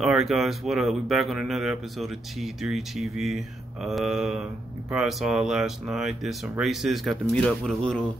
All right, guys, what up? We back on another episode of T3 TV. Uh, you probably saw last night. Did some races. Got to meet up with a little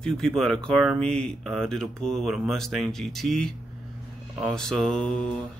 few people at a car meet. Uh, did a pull with a Mustang GT. Also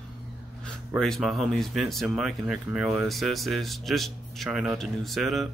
raced my homies Vince and Mike in their Camaro SSS. Just trying out the new setup.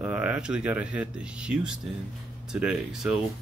Uh, I actually got to head to Houston today, so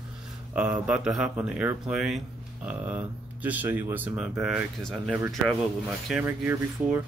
uh, about to hop on the airplane. Uh, just show you what's in my bag because I never traveled with my camera gear before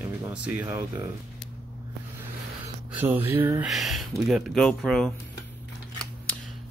and we're gonna see how it goes. So here we got the GoPro.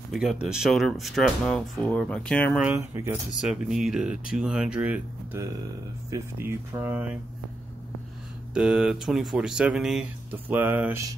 We got the shoulder strap mount for my camera. We got the 70 to 200 the 50 prime the 24 to 70 the flash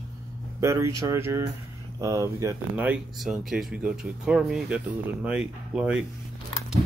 battery charger. Uh, we got the night so in case we go to a car meet got the little night light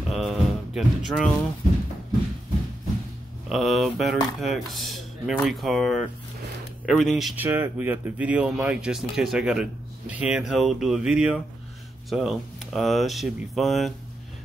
uh, got the drone, uh, battery packs, memory card, everything's checked. We got the video mic just in case I got a handheld do a video. So uh, should be fun.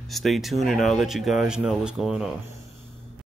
Stay tuned and I'll let you guys know what's going on.